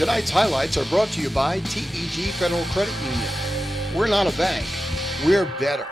Tonight's highlights are brought to you by TEG Federal Credit Union. We're not a bank, we're better.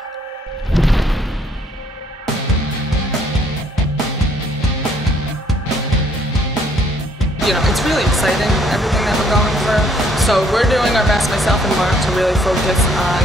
You know, it's really exciting, everything that we're going for. So we're doing our best, myself and Mark, to really focus on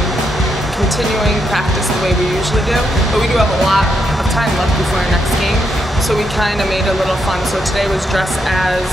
continuing practice the way we usually do. But we do have a lot of time left before our next game. So we kind of made a little fun. So today was dressed as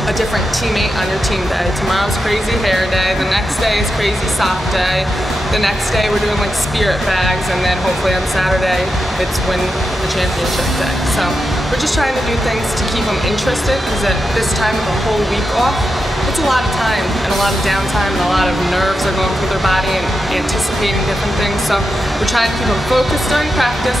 a different teammate on your team day. Tomorrow's crazy hair day. The next day is crazy sock day. The next day we're doing like spirit bags, and then hopefully on Saturday it's win the championship day. So we're just trying to do things to keep them interested because at this time of the whole week off, it's a lot of time and a lot of downtime and a lot of nerves are going through their body and anticipating different things. So we're trying to keep them focused during practice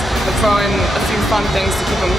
and throw in a few fun things to keep them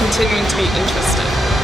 continuing to be interested.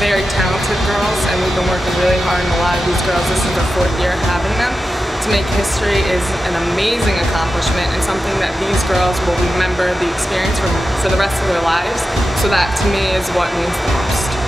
Very talented girls and we've been working really hard and a lot of these girls, this is their fourth year having them. To make history is an amazing accomplishment and something that these girls will remember the experience for, for the rest of their lives. So that to me is what means the most.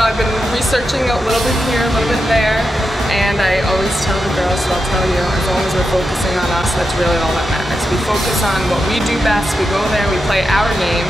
I've been researching a little bit here, a little bit there, and I always tell the girls, focusing on us, that's really all that matters. We focus on what we do best, we go there, we play our game,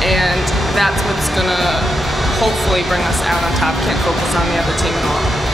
and that's what's gonna hopefully bring us out on top. Can't focus on the other team at all.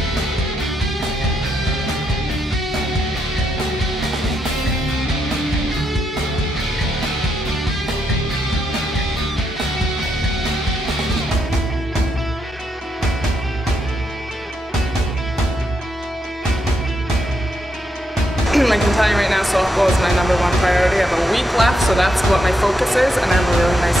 I can tell you right now, softball is my number one priority. I have a week left, so that's what my focus is, and I have a really nice